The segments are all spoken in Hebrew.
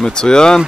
מצוין.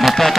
נתת